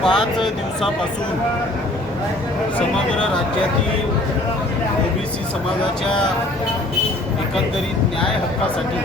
पाच दिवसापासून समग्र राज्यातील ओबीसी समाजाच्या एकंदरीत न्याय हक्कासाठी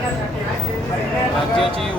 राज्याचे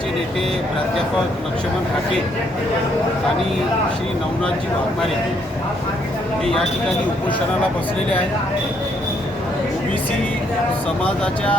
ओबीसीचे नेते प्राध्यापक लक्ष्मण हाके आणि श्री नवनाथजी वाघमारे हे या ठिकाणी उपोषणाला बसलेले आहेत. ओबीसी समाजाच्या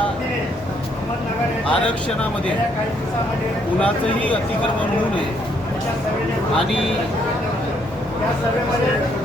आरक्षणामध्ये कुणाचंही अतिक्रमण होऊ नये. आणि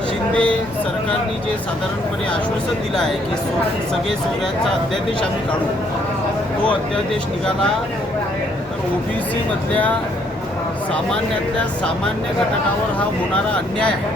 शिंदे सरकारने जे साधारणपणे आश्वासन दिलं आहे की सगळे सोयऱ्यांचा अध्यादेश आम्ही काढू. तो अध्यादेश निघाला ओबीसीमधल्या सामान्यातल्या सामान्य घटकावर हा होणारा अन्याय आहे.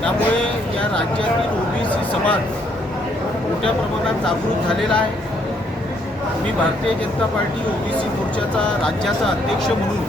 त्यामुळे या राज्यातील ओबीसी समाज मोठ्या प्रमाणात जागृत झालेला आहे. मी भारतीय जनता पार्टी ओबीसी मोर्चाचा राज्याचा अध्यक्ष म्हणून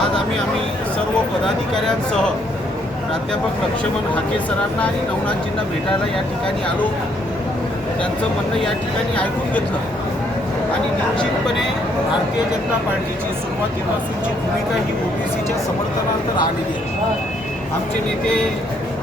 आज आम्ही आम्ही सर्व पदाधिकाऱ्यांसह प्राध्यापक लक्ष्मण हाके सरांना आणि नवनाथजींना भेटायला या ठिकाणी आलो. त्यांचं म्हणणं या ठिकाणी ऐकून घेतलं. आणि निश्चितपणे भारतीय जनता पार्टीची सुरुवातीपासूनची भूमिका ही ओबीसीच्या समर्थनार्थ राहिलेली आहे. आमचे नेते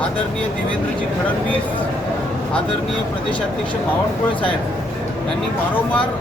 आदरणीय देवेंद्रजी फडणवीस आदरणीय प्रदेशाध्यक्ष बावनकुळे साहेब यांनी वारंवार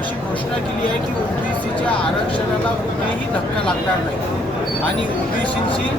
अशी घोषणा केली आहे की ओबीसीच्या आरक्षणाला कुठेही धक्का लागणार नाही. आणि ओबीसींशी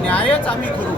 न्यायच आम्ही करू.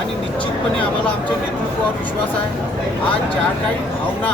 आणि निश्चितपणे आम्हाला आमच्या नेतृत्वावर विश्वास आहे. आज ज्या काही भावना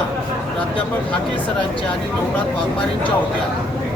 प्राध्यापक हाके सरांच्या आणि नवनाथ वाघमारेंच्या होत्या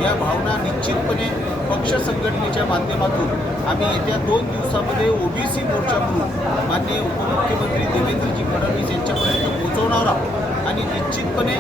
या भावना निश्चितपणे पक्ष संघटनेच्या माध्यमातून आम्ही येत्या दोन दिवसामध्ये ओबीसी मोर्चा म्हणून माननीय उपमुख्यमंत्री देवेंद्रजी फडणवीस यांच्यापर्यंत पोहोचवणार आहोत. आणि निश्चितपणे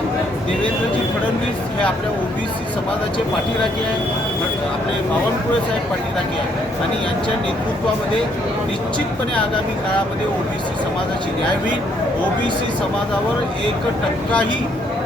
देवेंद्रजी फडणवीस हे आपल्या ओबीसी समाजाचे पाठीराखे आहे आपले बावनकुळे साहेब पाठीराखे आहे आणि यांच्या नेतृत्वामध्ये निश्चितपणे आगामी काळामध्ये ओबीसी समाजाची न्याय होईल. ओबीसी समाजावर एक टक्काही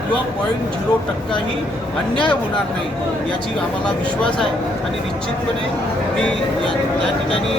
किंवा पॉईंट झिरो टक्काही अन्याय होणार नाही याची आम्हाला विश्वास आहे. आणि निश्चितपणे मी या या ठिकाणी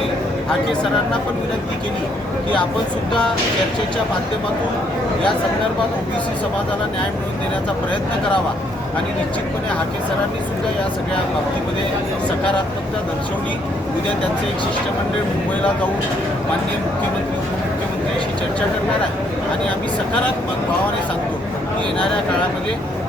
हाके सरांना पण विनंती केली की आपण सुद्धा चर्चेच्या माध्यमातून या संदर्भात ओबीसी समाजाला न्याय मिळवून देण्याचा प्रयत्न करावा. आणि निश्चितपणे हाके सरांनी सुद्धा या सगळ्या बाबतीमध्ये सकारात्मकता दर्शवली. उद्या त्यांचं एक शिष्टमंडळ मुंबईला जाऊन माननीय मुख्यमंत्री उपमुख्यमंत्र्यांशी चर्चा करणार आहे आणि आम्ही सकारात्मक भावाने सांगतो की येणाऱ्या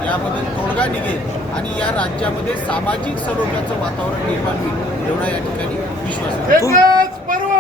यामध्ये तोडगा निघेल आणि या राज्यामध्ये सामाजिक सरोग्याचं वातावरण निर्माण होईल एवढा या ठिकाणी विश्वास आहे. एकच पर्व.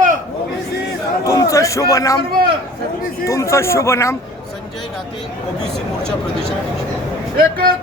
तुमचं शुभ नाम. तुमचं शुभ नाम. संजय गाते ओबीसी मोर्चा प्रदेशाध्यक्ष. एकच